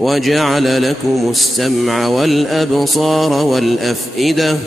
وجعل لكم السمع والأبصار والأفئدة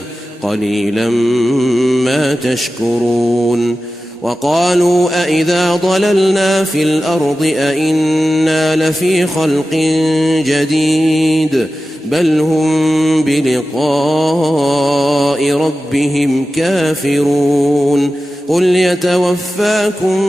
قليلا ما تشكرون وقالوا أإذا ضللنا في الأرض أإنا لفي خلق جديد بل هم بلقاء ربهم كافرون قل يتوفاكم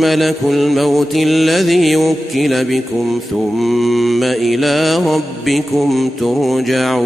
ملك الموت الذي وكل بكم ثم إلى ربكم ترجعون.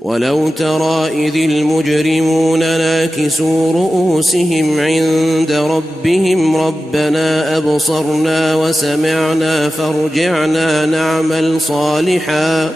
ولو ترى إذ المجرمون ناكسوا رؤوسهم عند ربهم ربنا أبصرنا وسمعنا فارجعنا نعمل صالحا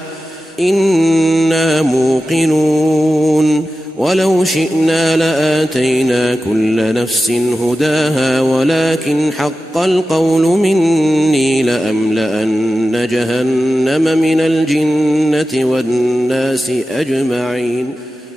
إنا موقنون. ولو شئنا لآتينا كل نفس هداها ولكن حق القول مني لأملأن جهنم من الجنة والناس أجمعين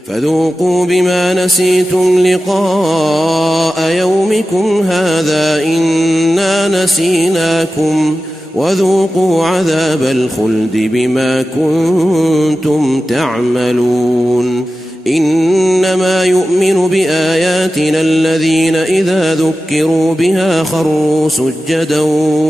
فذوقوا بما نسيتم لقاء يومكم هذا إنا نسيناكم وذوقوا عذاب الخلد بما كنتم تعملون إنما يؤمن بآياتنا الذين إذا ذكروا بها خروا سجدا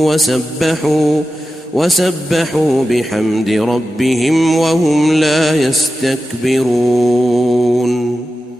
وسبحوا وسبحوا بحمد ربهم وهم لا يستكبرون.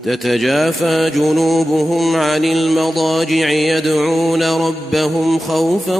تتجافى جنوبهم عن المضاجع يدعون ربهم خوفا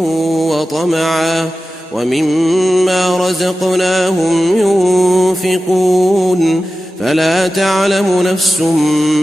وطمعا ومما رزقناهم ينفقون. فلا تعلم نفس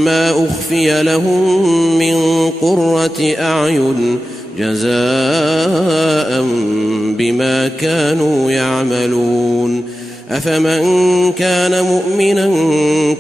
ما أخفي لهم من قرة أعين جزاء بما كانوا يعملون. أفمن كان مؤمنا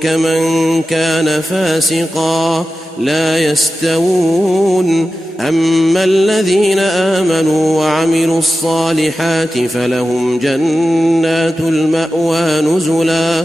كمن كان فاسقا لا يستوون. أما الذين آمنوا وعملوا الصالحات فلهم جنات المأوى نزلا.